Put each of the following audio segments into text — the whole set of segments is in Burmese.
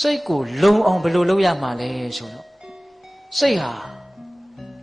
စိတ်ကိုလုံအောင်ဘယ်လိုလုပ်ရမှာလဲဆိုတော့စိတ်ဟာ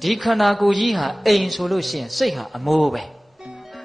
ဒီခန္ဓာကိုယ်ကြီးဟာအိမ်ဆိုလို့ရှိရင်စိတ်ဟာအမိုးပဲ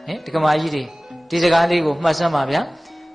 ဟင်ဒီကမာကြီးတွေဒီစကားလေးကိုမှတ်စမ်းပါဗျာ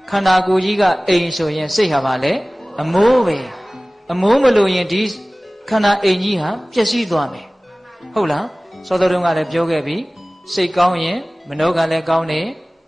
ခန္ဓာကိုယ်ကြီးကအိမ်ဆိုရင်စိတ်ဟာပါလေအမိုးပဲအမိုးမလို့ရင်ဒီခန္ဓာအိမ်ကြီးဟာပျက်စီးသွားမယ်ဟုတ်လားစောတော်တုန်းကလည်းပြောခဲ့ပြီစိတ်ကောင်းရင်မနောကံလည်းကောင်းတယ်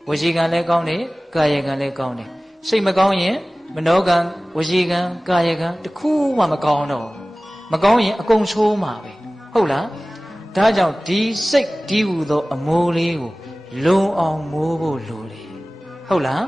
ဝစီကံလည်းကောင်းတယ်ကာယကံလည်းကောင်းတယ်စိတ်မကောင်းရင် မနောကံဝစီကံကာယကံတစ်ခုမှမကောင်းတော့မကောင်းရင်အကုန်ဆိုးမှာပဲဟုတ်လားဒါကြောင့်ဒီစိတ်ဒီဟူသော အမိုးလေးကိုလုံအောင်မိုးဖို့လိုတယ်ဟုတ်လား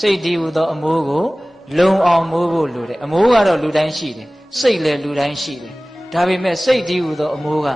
စိတ်ဒီဟူသောအမိုးကိုလုံအောင်မိုးဖို့လိုတယ်အမိုးကတော့လူတိုင်းရှိတယ်စိတ်လည်းလူတိုင်းရှိတယ်ဒါပေမဲ့စိတ်ဒီဟူသောအမိုးက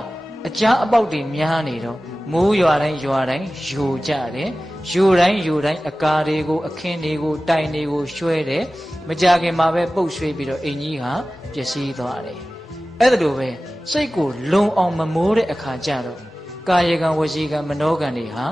အကြမ်းအပေါက်တွေများနေတော့မိုးရွာတိုင်းရွာတိုင်းယိုကြတယ်ယိုတိုင်းယိုတိုင်းအကာတွေကိုအခင်းတွေကိုတိုင်တွေကိုရွှဲတယ်မကြခင်မှာပဲပုတ်ရွှေပြီးတော့အင်ကြီးဟာပျက်စီးသွားတယ်အဲ့ဒါလိုပဲစိတ်ကိုလုံအောင်မမိုးတဲ့အခါကျတော့ကာယကံဝစီကံမနောကံတွေဟာ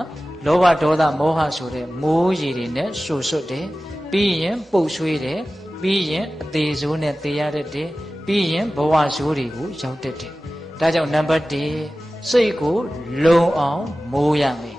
လောဘဒေါသမောဟဆိုတဲ့မိုးရေတွေနဲ့ဆူဆွတ်တယ်ပြီးရင်ပုတ်ရွှေတယ်ပြီးရင်အသေးဆိုးနဲ့သေရတတ်တယ်ပြီးရင်ဘဝဆိုးတွေကိုရောက်တတ်တယ် ဒါကြောင့်နံပါတ်1စိတ်ကိုလုံအောင်မိုးရမယ်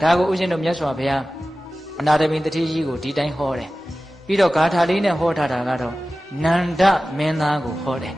ဒါကိုဦးဇင်းတို့မြတ်စွာဘုရားအနာတမင်တတိကြီးကိုဒီတိုင်းဟောတယ်ပြီးတော့ဂါထာလေးနဲ့ဟောထားတာကတော့နန္ဒမင်းသားကိုဟောတယ်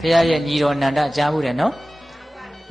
ဘုရားရဲ့ညီတော်နန္ဒကြားမှုတယ်နော်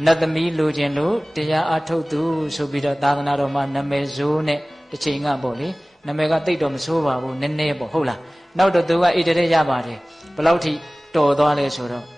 နတ်သမီးလိုချင်လို့တရားအထုတ်သူဆိုပြီးတော့သာသနာတော်မှာနာမည်ဆိုးနဲ့တစ်ချိန်ကပေါ့လေနာမည်ကတိတ်တော့မဆိုးပါဘူးနည်းနည်းပေါ့ဟုတ်လားနောက်တော့သူကဣတရေရပါတယ်ဘယ်လောက်ထိတော်သွားလဲဆိုတော့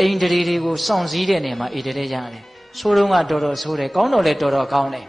အိန္ဒြေတွေကိုစောင့်စည်းတဲ့နေရာမှာဣတရေရတယ်ဆိုးတော့ကတော်တော်ဆိုးတယ်ကောင်းတော့လည်းတော်တော်ကောင်းတယ်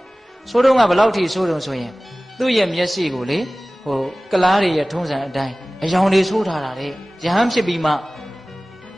ဆိုးတော့ကဘယ်လောက်ထိဆိုးတုံဆိုရင်သူ့ရဲ့မျက်စိကိုလေဟိုကလားတွေရဲ့ထုံးစံအတိုင်းအယောင်တွေဆိုးထားတာလေရဟန်းဖြစ်ပြီးမှ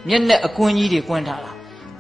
မျက်နဲ့အကွင်းကြီးတွေကွင်းထားတာ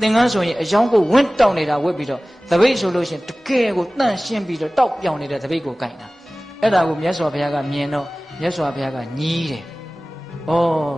သင်္ကန်းဆိုရင်အယောင်ကိုဝင့်တောက်နေတာဝက်ပြီးတော့သပိတ်ဆိုလို့ရှိရင်တကယ်ကိုတန့်ရှင်းပြီးတော့တောက်ပြောင်နေတဲ့သပိတ်ကိုကင်တာအဲ့ဒါကိုမြတ်စွာဘုရားကမြင်တော့မြတ်စွာဘုရားကညီးတယ်။ဩ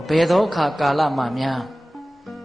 ဘယ်သောအခါကာလမှများ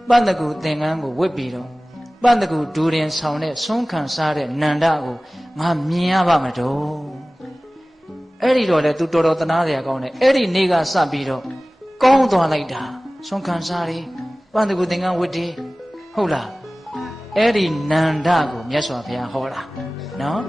ပန့်တကူသင်္ကန်းကိုဝက်ပြီးတော့ပန့်တကူဒူရင်ဆောင်တဲ့ဆုံးခံစားတဲ့နန္ဒကိုငါမြင်ရပါမတော့အဲ့ဒီတော့လေ तू တော်တော်တနာစရာကောင်းတယ်အဲ့ဒီနေ့ကစပြီးတော့ကောင်းသွားလိုက်တာဆုံးခံစားရီပန့်တကူသင်္ကန်းဝတ်တယ်ဟုတ်လားအဲ့ဒီနန္ဒကိုမြတ်စွာဘုရားဟောတာနော်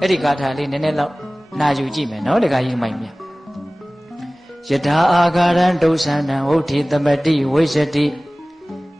အဲ့ဒီဂါထာလေးနည်းနည်းတော့နာယူကြည့်မယ်နော်တခါကြီးမိုင်မြတ်ယထာအာဂရံဒုသန္တံဝုဋ္ဌိသမတိဝိဇ္ဇတိ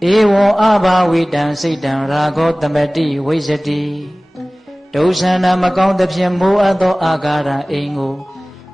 ဧဝံအဘာဝိတံစိတ်တံရာဂောသမတိဝိဇ္ဇတိဒုသန္တမကောင်းသဖြင့်မိုးအပ်သောအာဂရံအိမ်ကို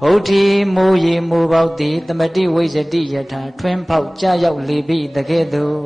ဝုဋ္ဌိမိုးရီမိုးပေါက်သည်သမတိဝိဇ္ဇတိယထာထွင်းဖောက်ကြရောက်လေပြီတကဲ့သို့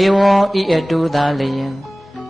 ဧဝံဤအတုသာလျင်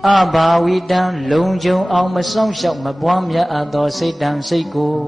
အဘာဝိတံလုံခြုံအောင်မဆောင်လျှောက်မပွားမြတ်အပ်သောစိတ်တံစိတ်ကို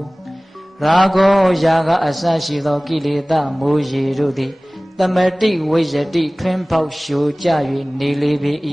ရာဂောယာကအစရှိသောကိလေသာမိုးရေတို့သည် တမတိဝိဇ္ဇတိထွင်းပေါက်ရှိုကြ၍နေလေပေ၏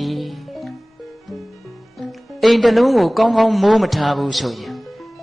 အိမ်တလုံးကိုကောင်းကောင်းမိုးမထားဘူးဆိုရင်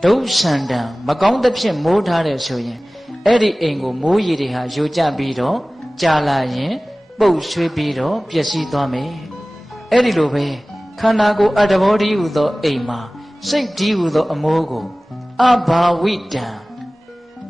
ဒုစန္ဒံမကောင်းသဖြင့်မိုးထားတယ်ဆိုရင်အဲ့ဒီအိမ်ကိုမိုးရေတွေဟာယိုကျပြီးတော့ကြာလာရင်ပုတ်ရွှေ့ပြီးတော့ပျက်စီးသွားမယ်အဲ့ဒီလိုပဲခန္ဓာကိုယ်အတ္တဘောဒီဟုသောအိမ်မှာစိတ်ဒီဟုသောအမိုးကိုအဘာဝိတံ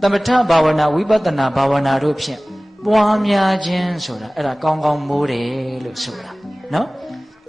သမထဘာဝနာဝိပဿနာဘာဝနာတို့ဖြင့် ပွားများခြင်းဆိုတာအဲ့ဒါကောင်းကောင်းမိုးတယ်လို့ဆိုတာနော်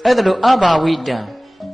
အဲ့ဒါလို့အဘာဝိတံ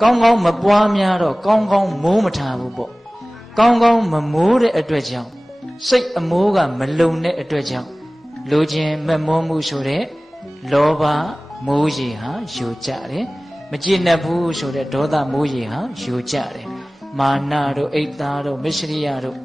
ကောင်းကောင်းမပွားများတော့ကောင်းကောင်းမိုးမထားဘူးပေါ့ကောင်းကောင်းမမိုးတဲ့အတွက်ကြောင့်စိတ်အမိုးကမလုံတဲ့အတွက်ကြောင့်လူချင်းမမောမှုဆိုတဲ့လောဘမိုးရေဟာယိုကျတယ်မကြည်နပ်ဘူးဆိုတဲ့ဒေါသမိုးရေဟာယိုကျတယ်မာနတို့အိတ်သားတို့မစ္စရိယတို့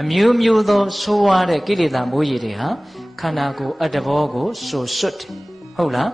အမျိုးမျိုးသောဆိုးဝါးတဲ့ကိလေသာမိုးရေတွေဟာ ခန္ဓာကိုယ်အတ္တဘောကိုဆိုဆွတ်တယ်ဟုတ်လား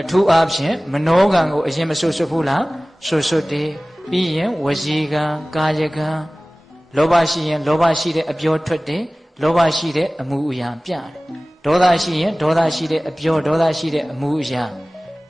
အထူးအားဖြင့်မနောကံကိုအရင်မဆိုဆွတ်ဘူးလားဆိုဆွတ်တယ်ပြီးရင်ဝစီကံကာယကံလောဘရှိရင်လောဘရှိတဲ့အပြောထွက်တယ်လောဘရှိတဲ့အမှုအရာပြတယ်ဒေါသရှိရင်ဒေါသရှိတဲ့အပြောဒေါသရှိတဲ့အမှုအရာ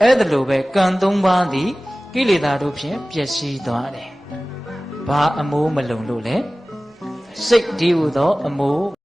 အဲ့ဒါလိုပဲကံသုံးပါးသည်ကိလေသာတို့ဖြင့်ပျက်စီးသွားတယ်ဘာအမိုးမလုံလို့လဲစိတ်ဒီဟုသော အမိုး